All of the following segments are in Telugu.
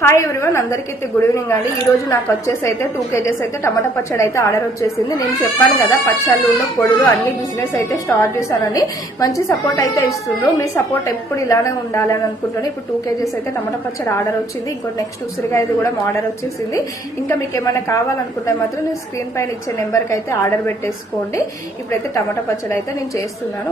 హాయ్ ఎవ్రీవన్ అందరికైతే గుడ్ ఈవినింగ్ అండి. ఈ రోజు నాకు వచ్చేసి అయితే టూ కేజెస్ అయితే టమాటా పచ్చడి అయితే ఆర్డర్ వచ్చేసింది. నేను చెప్పాను కదా పచ్చళ్ళు పొడులు అన్ని బిజినెస్ అయితే స్టార్ట్ చేశానని మంచి సపోర్ట్ అయితే ఇస్తుండ్రు. మీ సపోర్ట్ ఎప్పుడు ఇలానే ఉండాలని అనుకుంటున్నాను. ఇప్పుడు టూ కేజెస్ అయితే టమాటా పచ్చడి ఆర్డర్ వచ్చింది. ఇంకో నెక్స్ట్ ఉసిరికాయది కూడా ఆర్డర్ వచ్చేసింది. ఇంకా మీకు ఏమైనా కావాలనుకుంటే మాత్రం నేను స్క్రీన్ పైన ఇచ్చే నెంబర్కి అయితే ఆర్డర్ పెట్టేసుకోండి. ఇప్పుడైతే టమాటా పచ్చడి అయితే నేను చేస్తున్నాను.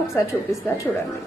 ఒకసారి చూపిస్తా చూడండి.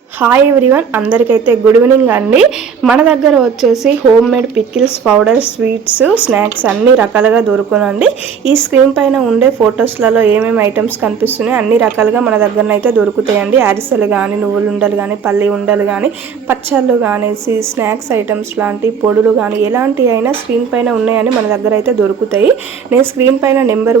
హాయ్ ఎవ్రీవన్ అందరికైతే గుడ్ ఈవినింగ్ అండి. మన దగ్గర వచ్చేసి home made pickles powder sweets snacks అన్ని రకాలుగా దొరుకునండి. ఈ స్క్రీన్ పైన ఉండే ఫొటోస్లలో ఏమేమి ఐటమ్స్ కనిపిస్తున్నాయి అన్ని రకాలుగా మన దగ్గర అయితే దొరుకుతాయండి. అరిసెలు కానీ నువ్వులు ఉండలు కానీ పల్లి ఉండలు కానీ పచ్చళ్ళు కానీ స్నాక్స్ ఐటమ్స్ లాంటి పొడులు కానీ ఎలాంటి అయినా స్క్రీన్ పైన ఉన్నాయని మన దగ్గర అయితే దొరుకుతాయి. నేను స్క్రీన్ పైన నెంబర్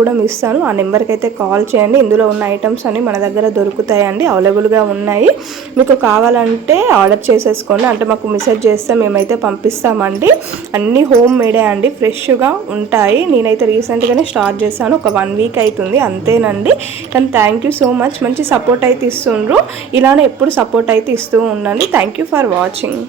కూడా ఇస్తాను ఆ నెంబర్కి అయితే కాల్ చేయండి. ఇందులో ఉన్న ఐటమ్స్ అన్ని మన దగ్గర దొరుకుతాయండి. అవైలబుల్గా ఉన్నాయి. మీకు కావాలంటే ఆర్డర్ చేసేసుకోండి. అంటే మాకు మెసేజ్ చేస్తే మేమైతే పంపిస్తామండి. అన్నీ హోమ్ మేడే అండి ఫ్రెష్గా ఉంటాయి. నేనైతే రీసెంట్గానే స్టార్ట్ చేశాను. ఒక వన్ వీక్ అవుతుంది అంతేనండి. కానీ థ్యాంక్ యూ సో మచ్. మంచి సపోర్ట్ అయితే ఇస్తుండ్రు. ఇలానే ఎప్పుడు సపోర్ట్ అయితే ఇస్తూ ఉండండి. Thank you for watching.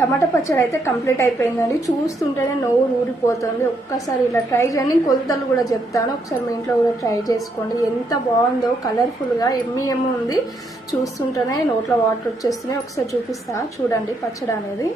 టమాటా పచ్చడి అయితే కంప్లీట్ అయిపోయిందండి. చూస్తుంటేనే నోరు ఊరిపోతుంది. ఒక్కసారి ఇలా ట్రై చేయండి. కొలతలు కూడా చెప్తాను. ఒకసారి మీ ఇంట్లో కూడా ట్రై చేసుకోండి. ఎంత బాగుందో కలర్ఫుల్గా ఎమ్మి ఎమ్మి ఉంది. చూస్తుంటేనే నోట్లో వాటర్ వచ్చేస్తున్నాయి. ఒకసారి చూపిస్తా. చూడండి పచ్చడి అనేది.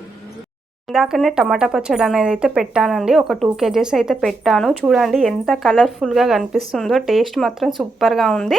ఇందాకనే టమాటా పచ్చడి అనేది అయితే పెట్టానండి. ఒక టూ కేజెస్ అయితే పెట్టాను. చూడండి ఎంత కలర్ఫుల్గా కనిపిస్తుందో. టేస్ట్ మాత్రం సూపర్గా ఉంది.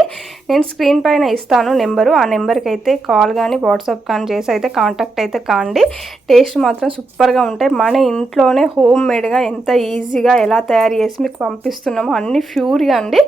నేను స్క్రీన్ పైన ఇస్తాను నెంబరు. ఆ నెంబర్కి అయితే కాల్ కానీ వాట్సాప్ కానీ చేసి అయితే కాంటాక్ట్ అయితే కాండి. టేస్ట్ మాత్రం సూపర్గా ఉంటాయి. మన ఇంట్లోనే హోమ్ మేడ్గా ఎంత ఈజీగా ఎలా తయారు చేసి మీకు పంపిస్తున్నామో అన్ని ఫ్యూర్గా అండి.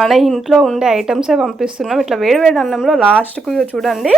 మన ఇంట్లో ఉండే ఐటమ్సే పంపిస్తున్నాం. ఇట్లా వేడివేడి అన్నంలో లాస్ట్కు చూడండి.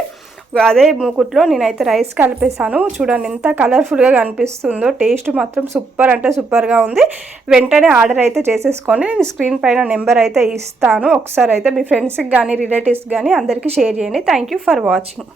అదే మూకుట్లో నేనైతే రైస్ కలిపేసాను చూడండి ఎంత కలర్ఫుల్గా కనిపిస్తుందో. టేస్ట్ మాత్రం సూపర్ అంటే సూపర్గా ఉంది. వెంటనే ఆర్డర్ అయితే చేసేసుకోండి. నేను స్క్రీన్ పైన నెంబర్ అయితే ఇస్తాను. ఒకసారి అయితే మీ ఫ్రెండ్స్కి కానీ రిలేటివ్స్కి కానీ అందరికీ షేర్ చేయండి. Thank you for watching.